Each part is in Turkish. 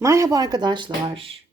Merhaba arkadaşlar.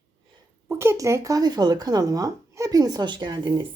Buketle Kahve Falı kanalıma hepiniz hoş geldiniz.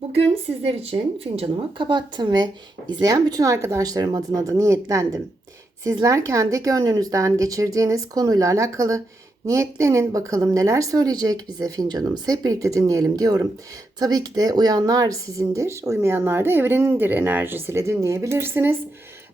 Bugün sizler için fincanımı kapattım ve izleyen bütün arkadaşlarım adına da niyetlendim. Sizler kendi gönlünüzden geçirdiğiniz konuyla alakalı niyetlenin bakalım neler söyleyecek bize fincanımız. Hep birlikte dinleyelim diyorum. Tabii ki de uyanlar sizindir, uymayanlar da evrenindir enerjisiyle dinleyebilirsiniz.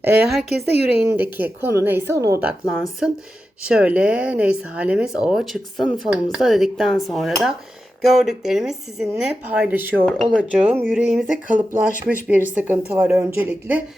Ee, herkes de yüreğindeki konu neyse ona odaklansın. Şöyle neyse halimiz o çıksın falımıza dedikten sonra da gördüklerimi sizinle paylaşıyor olacağım. Yüreğimize kalıplaşmış bir sıkıntı var öncelikle.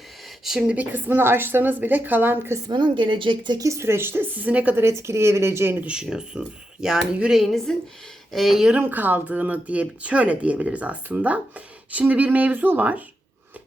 Şimdi bir kısmını açsanız bile kalan kısmının gelecekteki süreçte sizi ne kadar etkileyebileceğini düşünüyorsunuz. Yani yüreğinizin e, yarım kaldığını diye şöyle diyebiliriz aslında. Şimdi bir mevzu var.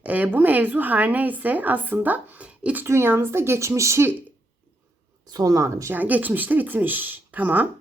E, bu mevzu her neyse aslında iç dünyanızda geçmişi sonlandırmış. Yani geçmişte bitmiş. Tamam.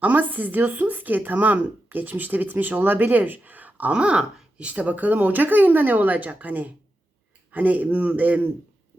Ama siz diyorsunuz ki tamam geçmişte bitmiş olabilir. Ama işte bakalım Ocak ayında ne olacak hani. Hani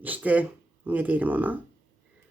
işte ne diyelim ona.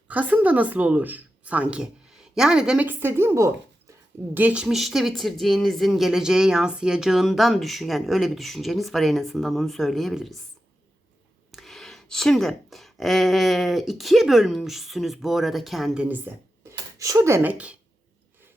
Kasım'da nasıl olur sanki. Yani demek istediğim bu. Geçmişte bitirdiğinizin geleceğe yansıyacağından düşün. Yani öyle bir düşünceniz var en azından onu söyleyebiliriz. Şimdi ikiye bölmüşsünüz bu arada kendinizi. Şu demek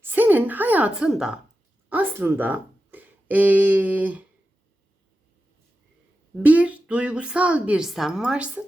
senin hayatında aslında bir duygusal bir sen varsın.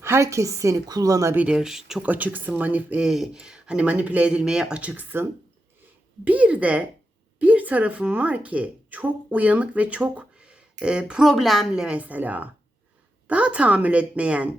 Herkes seni kullanabilir. Çok açıksın, manip, eee, hani manipüle edilmeye açıksın. Bir de bir tarafın var ki çok uyanık ve çok eee, problemli mesela daha tahammül etmeyen,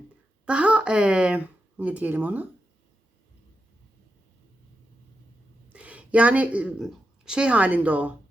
daha eee, ne diyelim ona? Yani e, şey halinde o.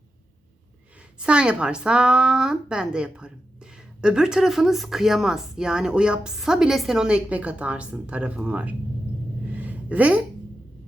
Sen yaparsan ben de yaparım. Öbür tarafınız kıyamaz. Yani o yapsa bile sen ona ekmek atarsın tarafın var. Ve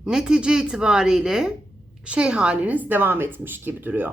netice itibariyle şey haliniz devam etmiş gibi duruyor.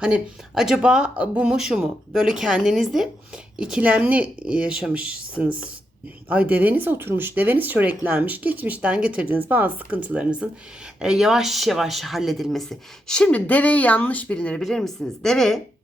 Hani acaba bu mu şu mu? Böyle kendinizde ikilemli yaşamışsınız. Ay deveniz oturmuş, deveniz çöreklenmiş. Geçmişten getirdiğiniz bazı sıkıntılarınızın e, yavaş yavaş halledilmesi. Şimdi deve yanlış bilinir bilir misiniz? Deve,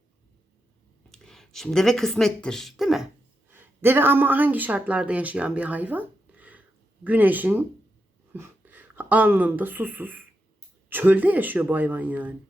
şimdi deve kısmettir değil mi? Deve ama hangi şartlarda yaşayan bir hayvan? Güneşin alnında susuz. Çölde yaşıyor bu hayvan yani.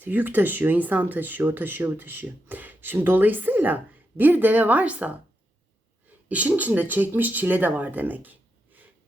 İşte yük taşıyor, insan taşıyor, taşıyor, taşıyor. Şimdi dolayısıyla bir deve varsa işin içinde çekmiş çile de var demek.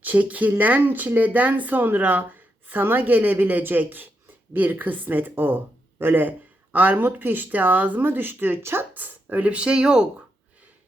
Çekilen çileden sonra sana gelebilecek bir kısmet o. Böyle armut pişti ağzıma düştü çat öyle bir şey yok.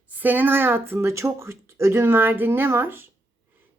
Senin hayatında çok ödün verdiğin ne var?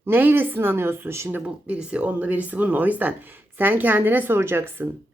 Neyle sınanıyorsun şimdi bu birisi onunla birisi bununla o yüzden sen kendine soracaksın.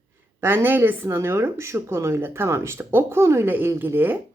Ben neyle sınanıyorum? Şu konuyla. Tamam işte o konuyla ilgili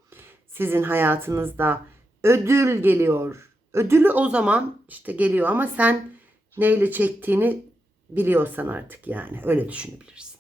sizin hayatınızda ödül geliyor. Ödülü o zaman işte geliyor ama sen neyle çektiğini biliyorsan artık yani öyle düşünebilirsin.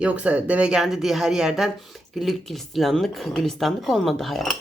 Yoksa deve geldi diye her yerden güllük gülistanlık, gülistanlık olmadı hayat.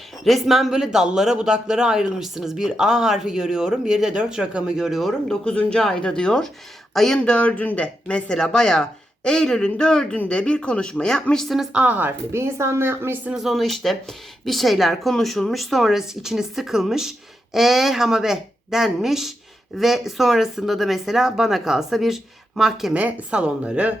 Resmen böyle dallara budaklara ayrılmışsınız. Bir A harfi görüyorum. Bir de 4 rakamı görüyorum. 9. ayda diyor. Ayın 4'ünde mesela bayağı Eylül'ün 4'ünde bir konuşma yapmışsınız. A harfli bir insanla yapmışsınız. Onu işte bir şeyler konuşulmuş. Sonra içiniz sıkılmış. E ama be denmiş. Ve sonrasında da mesela bana kalsa bir mahkeme salonları,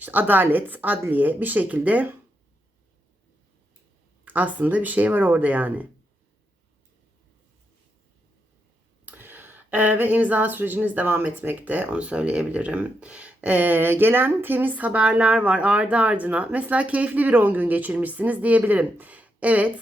işte adalet, adliye bir şekilde aslında bir şey var orada yani. Ee, ve imza süreciniz devam etmekte. Onu söyleyebilirim. Ee, gelen temiz haberler var ardı ardına. Mesela keyifli bir 10 gün geçirmişsiniz diyebilirim. Evet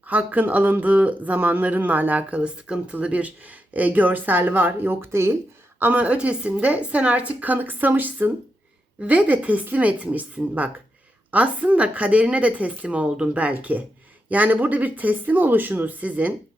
hakkın alındığı zamanlarınla alakalı sıkıntılı bir e, görsel var. Yok değil. Ama ötesinde sen artık kanıksamışsın ve de teslim etmişsin. Bak aslında kaderine de teslim oldun belki. Yani burada bir teslim oluşunuz sizin.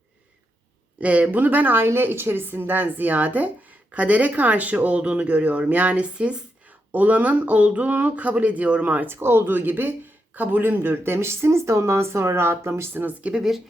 Ee, bunu ben aile içerisinden ziyade kadere karşı olduğunu görüyorum. Yani siz olanın olduğunu kabul ediyorum artık. Olduğu gibi kabulümdür demişsiniz de ondan sonra rahatlamışsınız gibi bir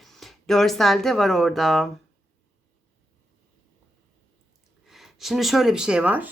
görselde var orada. Şimdi şöyle bir şey var.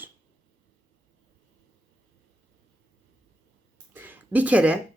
Bir kere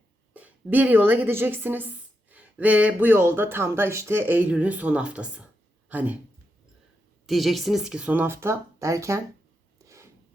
bir yola gideceksiniz ve bu yolda tam da işte Eylül'ün son haftası. Hani diyeceksiniz ki son hafta derken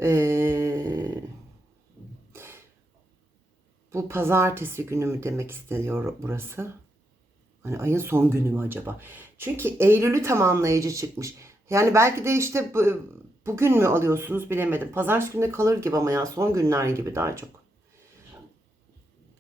ee, bu pazartesi günü mü demek isteniyor burası? Hani ayın son günü mü acaba? Çünkü Eylül'ü tamamlayıcı çıkmış. Yani belki de işte bu, bugün mü alıyorsunuz bilemedim. Pazartesi günde kalır gibi ama ya son günler gibi daha çok.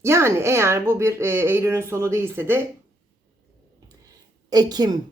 Yani eğer bu bir e, Eylül'ün sonu değilse de Ekim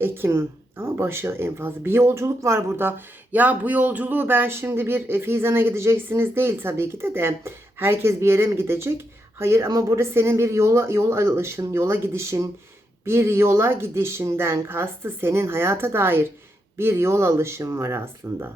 Ekim ama başı en fazla. Bir yolculuk var burada. Ya bu yolculuğu ben şimdi bir e, Fizan'a gideceksiniz değil tabii ki de de. Herkes bir yere mi gidecek? Hayır ama burada senin bir yola yol alışın, yola gidişin, bir yola gidişinden kastı senin hayata dair bir yol alışın var aslında.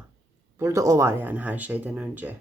Burada o var yani her şeyden önce.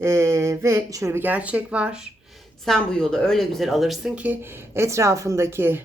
Ee, ve şöyle bir gerçek var. Sen bu yolu öyle güzel alırsın ki etrafındaki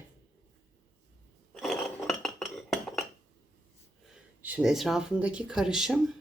Şimdi etrafındaki karışım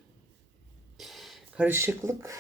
karışıklık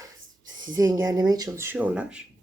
sizi engellemeye çalışıyorlar.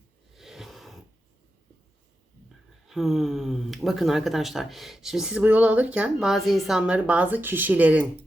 Hmm, Bakın arkadaşlar. Şimdi siz bu yolu alırken bazı insanları, bazı kişilerin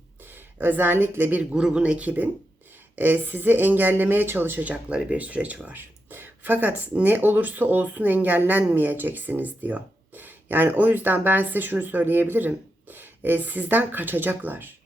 özellikle bir grubun, ekibin e, sizi engellemeye çalışacakları bir süreç var. Fakat ne olursa olsun engellenmeyeceksiniz diyor. Yani o yüzden ben size şunu söyleyebilirim. E, sizden kaçacaklar.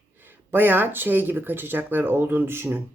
Bayağı şey gibi kaçacaklar olduğunu düşünün.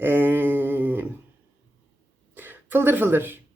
E, fıldır fıldır.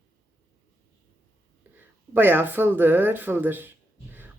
Bayağı fıldır fıldır.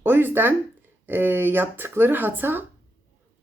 O yüzden e, yaptıkları hata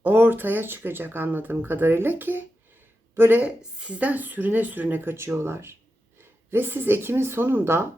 ortaya çıkacak anladığım kadarıyla ki böyle sizden sürüne sürüne kaçıyorlar. Ve siz Ekim'in sonunda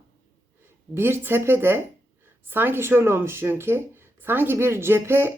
bir tepede sanki şöyle olmuş çünkü sanki bir cephe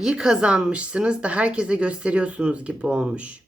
e, kazanmışsınız da herkese gösteriyorsunuz gibi olmuş.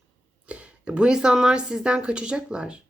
E, bu insanlar sizden kaçacaklar.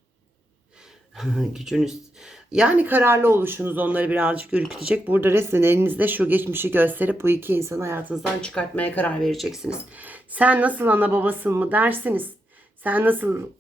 Gücünüz. Yani kararlı oluşunuz onları birazcık ürkütecek. Burada resmen elinizde şu geçmişi gösterip bu iki insanı hayatınızdan çıkartmaya karar vereceksiniz. Sen nasıl ana babasın mı dersiniz. Sen nasıl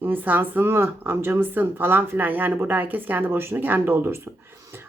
insansın mı, amca mısın falan filan. Yani burada herkes kendi boşluğunu kendi doldursun.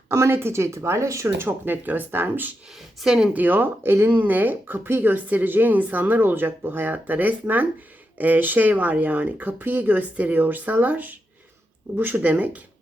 Ama netice itibariyle şunu çok net göstermiş. Senin diyor elinle kapıyı göstereceğin insanlar olacak bu hayatta. Resmen e, şey var yani kapıyı gösteriyorsalar bu şu demek.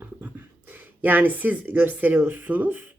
Yani siz gösteriyorsunuz.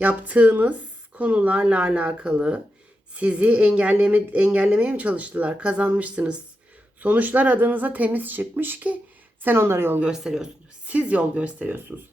Yaptığınız konularla alakalı sizi engelleme, engellemeye mi çalıştılar? Kazanmışsınız. Sonuçlar adınıza temiz çıkmış ki sen onlara yol gösteriyorsunuz. Siz yol gösteriyorsunuz.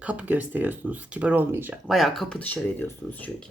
Kapı gösteriyorsunuz. Kibar olmayacak. Bayağı kapı dışarı ediyorsunuz çünkü.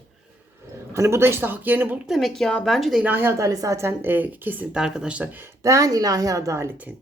Hani bu da işte hak yerini buldu demek ya. Bence de ilahi adalet zaten e, kesinlikle arkadaşlar. Ben ilahi adaletin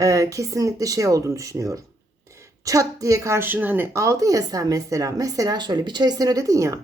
e, kesinlikle şey olduğunu düşünüyorum. Çat diye karşına hani aldın ya sen mesela. Mesela şöyle bir çay sen ödedin ya.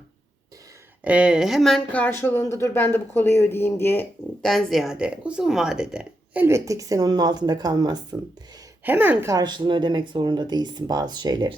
E, hemen karşılığında dur ben de bu kolayı ödeyeyim diye den ziyade uzun vadede elbette ki sen onun altında kalmazsın. Hemen karşılığını ödemek zorunda değilsin bazı şeyleri.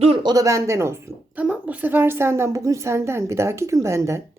Dur o da benden olsun. Tamam bu sefer senden bugün senden bir dahaki gün benden.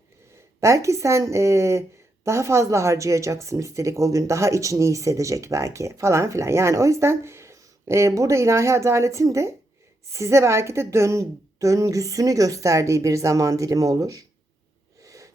Belki sen e, daha fazla harcayacaksın üstelik o gün daha içini iyi hissedecek belki falan filan. Yani o yüzden e, burada ilahi adaletin de size belki de dön, döngüsünü gösterdiği bir zaman dilimi olur.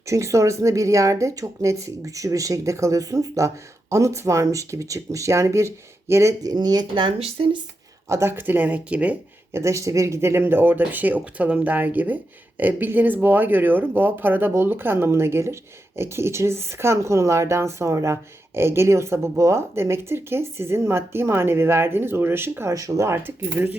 Çünkü sonrasında bir yerde çok net güçlü bir şekilde kalıyorsunuz da anıt varmış gibi çıkmış. Yani bir yere niyetlenmişseniz adak dilemek gibi ya da işte bir gidelim de orada bir şey okutalım der gibi. E, bildiğiniz boğa görüyorum. Boğa parada bolluk anlamına gelir. E, ki içinizi sıkan konulardan sonra e, geliyorsa bu boğa demektir ki sizin maddi manevi verdiğiniz uğraşın karşılığı artık yüzünüzü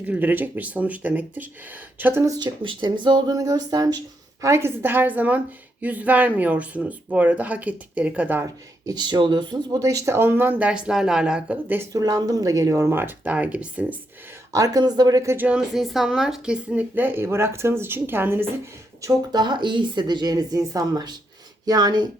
güldürecek bir sonuç demektir. Çatınız çıkmış temiz olduğunu göstermiş. Herkese de her zaman yüz vermiyorsunuz. Bu arada hak ettikleri kadar iç oluyorsunuz. Bu da işte alınan derslerle alakalı. Desturlandım da geliyorum artık der gibisiniz. Arkanızda bırakacağınız insanlar kesinlikle e, bıraktığınız için kendinizi çok daha iyi hissedeceğiniz insanlar. Yani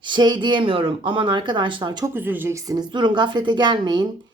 şey diyemiyorum. Aman arkadaşlar çok üzüleceksiniz. Durun gaflete gelmeyin.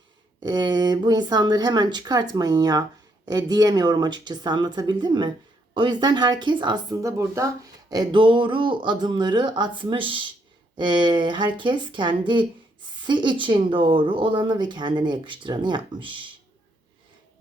Ee, bu insanları hemen çıkartmayın ya. E, diyemiyorum açıkçası anlatabildim mi? O yüzden herkes aslında burada e, doğru adımları atmış. E, herkes kendisi için doğru olanı ve kendine yakıştıranı yapmış.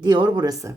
Diyor burası.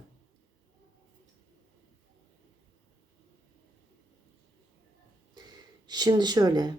Şimdi şöyle.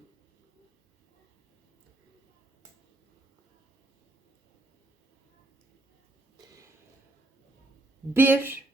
Bir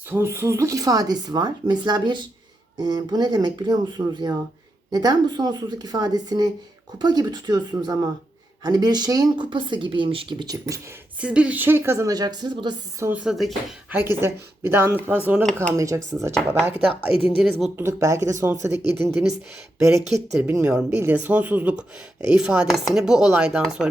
sonsuzluk ifadesi var. Mesela bir e, bu ne demek biliyor musunuz ya? Neden bu sonsuzluk ifadesini kupa gibi tutuyorsunuz ama? Hani bir şeyin kupası gibiymiş gibi çıkmış. Siz bir şey kazanacaksınız. Bu da siz sonsuza dek herkese bir daha anlatmak zorunda mı kalmayacaksınız acaba? Belki de edindiğiniz mutluluk, belki de sonsuza dek edindiğiniz berekettir bilmiyorum. Bildiğiniz sonsuzluk ifadesini bu olaydan sonra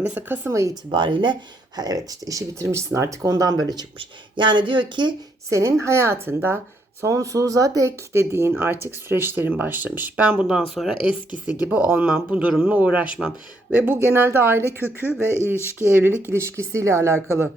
mesela Kasım ayı itibariyle evet işte işi bitirmişsin artık ondan böyle çıkmış. Yani diyor ki senin hayatında sonsuza dek dediğin artık süreçlerin başlamış. Ben bundan sonra eskisi gibi olmam. Bu durumla uğraşmam. Ve bu genelde aile kökü ve ilişki, evlilik ilişkisiyle alakalı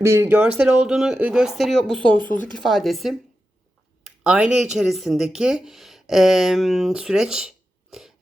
bir görsel olduğunu gösteriyor bu sonsuzluk ifadesi. Aile içerisindeki e, süreç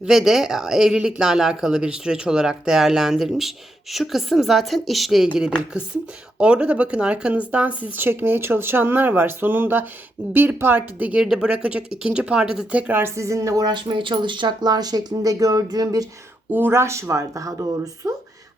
ve de evlilikle alakalı bir süreç olarak değerlendirilmiş. Şu kısım zaten işle ilgili bir kısım. Orada da bakın arkanızdan sizi çekmeye çalışanlar var. Sonunda bir partide geride bırakacak, ikinci partide tekrar sizinle uğraşmaya çalışacaklar şeklinde gördüğüm bir uğraş var daha doğrusu.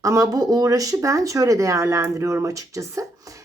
Ama bu uğraşı ben şöyle değerlendiriyorum açıkçası.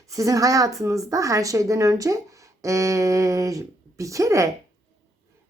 Sizin hayatınızda her şeyden önce ee, bir kere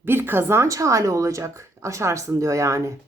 bir kazanç hali olacak. Aşarsın diyor yani.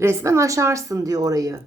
Resmen aşarsın diyor orayı.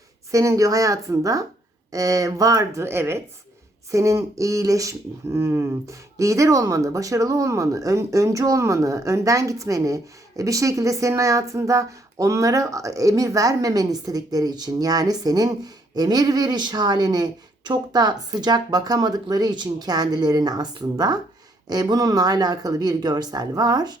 Senin diyor hayatında e, vardı evet. Senin iyileş hmm, lider olmanı, başarılı olmanı, ön, öncü olmanı, önden gitmeni, e, bir şekilde senin hayatında onlara emir vermemeni istedikleri için yani senin emir veriş halini çok da sıcak bakamadıkları için kendilerine aslında e, bununla alakalı bir görsel var.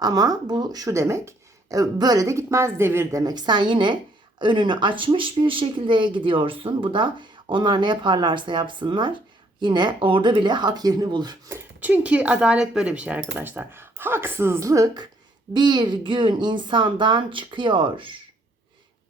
Ama bu şu demek. e, Böyle de gitmez devir demek. Sen yine önünü açmış bir şekilde gidiyorsun. Bu da onlar ne yaparlarsa yapsınlar yine orada bile hak yerini bulur. Çünkü adalet böyle bir şey arkadaşlar. Haksızlık bir gün insandan çıkıyor.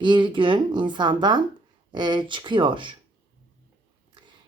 Bir gün insandan e, çıkıyor.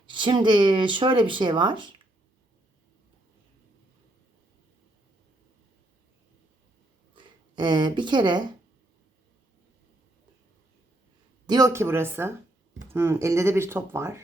Şimdi şöyle bir şey var. Ee, bir kere diyor ki burası hmm, elde de bir top var.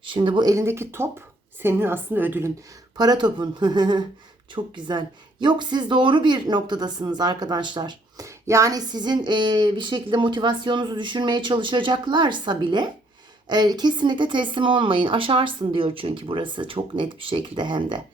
Şimdi bu elindeki top senin aslında ödülün. Para topun. Çok güzel. Yok siz doğru bir noktadasınız arkadaşlar. Yani sizin e, bir şekilde motivasyonunuzu düşürmeye çalışacaklarsa bile e, kesinlikle teslim olmayın. Aşarsın diyor çünkü burası çok net bir şekilde hem de.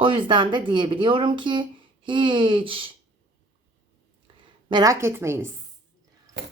O yüzden de diyebiliyorum ki hiç merak etmeyiniz.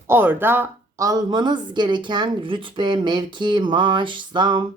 Orada almanız gereken rütbe, mevki, maaş, zam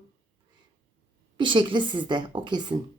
bir şekilde sizde. O kesin.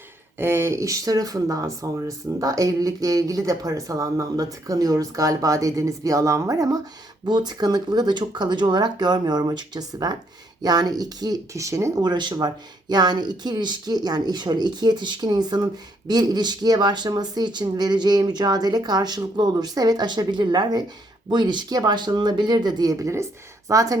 E, iş tarafından sonrasında evlilikle ilgili de parasal anlamda tıkanıyoruz galiba dediğiniz bir alan var ama bu tıkanıklığı da çok kalıcı olarak görmüyorum açıkçası ben. Yani iki kişinin uğraşı var. Yani iki ilişki yani şöyle iki yetişkin insanın bir ilişkiye başlaması için vereceği mücadele karşılıklı olursa evet aşabilirler ve bu ilişkiye başlanılabilir de diyebiliriz. Zaten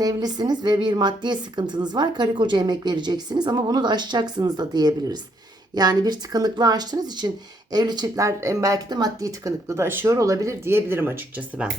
evlisiniz ve bir maddi sıkıntınız var. Karı koca emek vereceksiniz ama bunu da aşacaksınız da diyebiliriz. Yani bir tıkanıklığı aştığınız için evli çiftler belki de maddi tıkanıklığı da aşıyor olabilir diyebilirim açıkçası ben.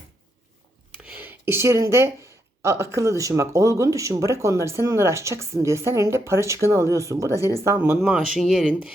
İş yerinde akıllı düşün bak olgun düşün bırak onları sen onları aşacaksın diyor. Sen elinde para çıkını alıyorsun. Bu da senin zammın maaşın yerin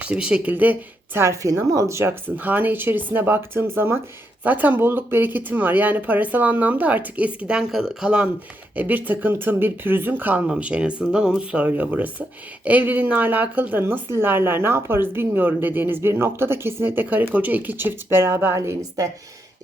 işte bir şekilde terfin ama alacaksın. Hane içerisine baktığım zaman zaten bolluk bereketim var. Yani parasal anlamda artık eskiden kalan e, bir takıntın bir pürüzün kalmamış en azından onu söylüyor burası. Evliliğinle alakalı da nasıl ilerler ne yaparız bilmiyorum dediğiniz bir noktada kesinlikle karı koca iki çift beraberliğinizde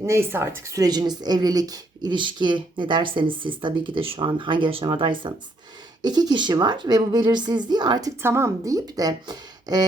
neyse artık süreciniz evlilik, ilişki ne derseniz siz tabii ki de şu an hangi aşamadaysanız İki kişi var ve bu belirsizliği artık tamam deyip de e,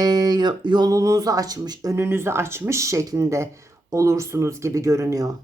yo- yolunuzu açmış, önünüzü açmış şeklinde olursunuz gibi görünüyor.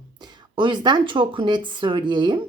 O yüzden çok net söyleyeyim.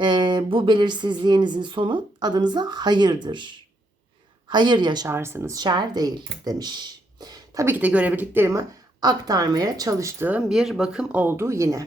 E, bu belirsizliğinizin sonu adınıza hayırdır. Hayır yaşarsınız, şer değil demiş. Tabii ki de görebildiklerimi aktarmaya çalıştığım bir bakım oldu yine.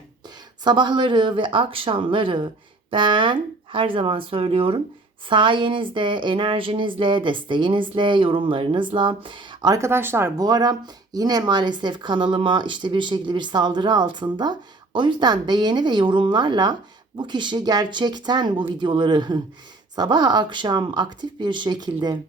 Sabahları ve akşamları ben her zaman söylüyorum sayenizde, enerjinizle, desteğinizle, yorumlarınızla. Arkadaşlar bu ara yine maalesef kanalıma işte bir şekilde bir saldırı altında. O yüzden beğeni ve yorumlarla bu kişi gerçekten bu videoları sabah akşam aktif bir şekilde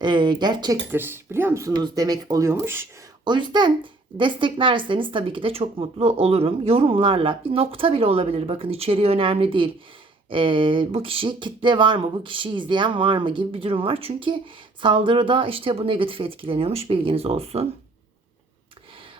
e, gerçektir biliyor musunuz demek oluyormuş. O yüzden desteklerseniz tabii ki de çok mutlu olurum. Yorumlarla bir nokta bile olabilir. Bakın içeriği önemli değil. E, bu kişi kitle var mı? Bu kişiyi izleyen var mı? gibi bir durum var. Çünkü saldırıda işte bu negatif etkileniyormuş. Bilginiz olsun.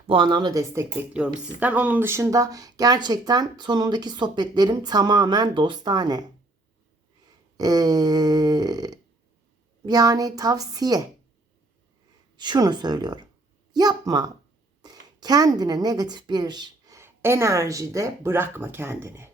Bu anlamda destek bekliyorum sizden. Onun dışında gerçekten sonundaki sohbetlerim tamamen dostane. Ee, yani tavsiye. Şunu söylüyorum. Yapma. Kendine negatif bir enerjide bırakma kendini.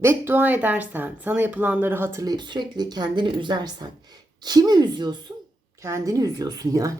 Beddua edersen, sana yapılanları hatırlayıp sürekli kendini üzersen, kimi üzüyorsun? Kendini üzüyorsun yani.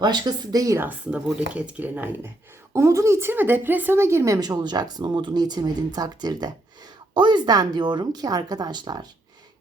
Başkası değil aslında buradaki etkilenen yine. Umudunu yitirme, depresyona girmemiş olacaksın umudunu yitirmediğin takdirde. O yüzden diyorum ki arkadaşlar,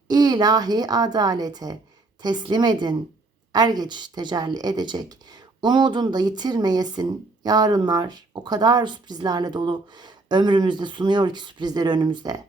ilahi adalete teslim edin. Er geç tecelli edecek. Umudunu da yitirmeyesin. Yarınlar o kadar sürprizlerle dolu. Ömrümüzde sunuyor ki sürprizleri önümüzde.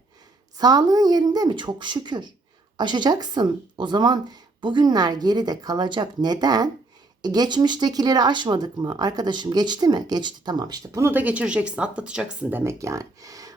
Sağlığın yerinde mi? Çok şükür. Aşacaksın. O zaman bugünler geride kalacak. Neden? E, geçmiştekileri aşmadık mı? Arkadaşım geçti mi? Geçti tamam işte. Bunu da geçireceksin, atlatacaksın demek yani.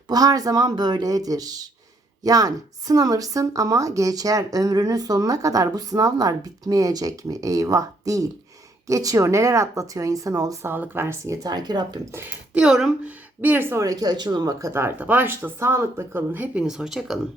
Bu her zaman böyledir. Yani sınanırsın ama geçer ömrünün sonuna kadar bu sınavlar bitmeyecek mi? Eyvah değil. Geçiyor neler atlatıyor insanoğlu sağlık versin yeter ki Rabbim. Diyorum bir sonraki açılıma kadar da başta sağlıkla kalın hepiniz hoşça kalın.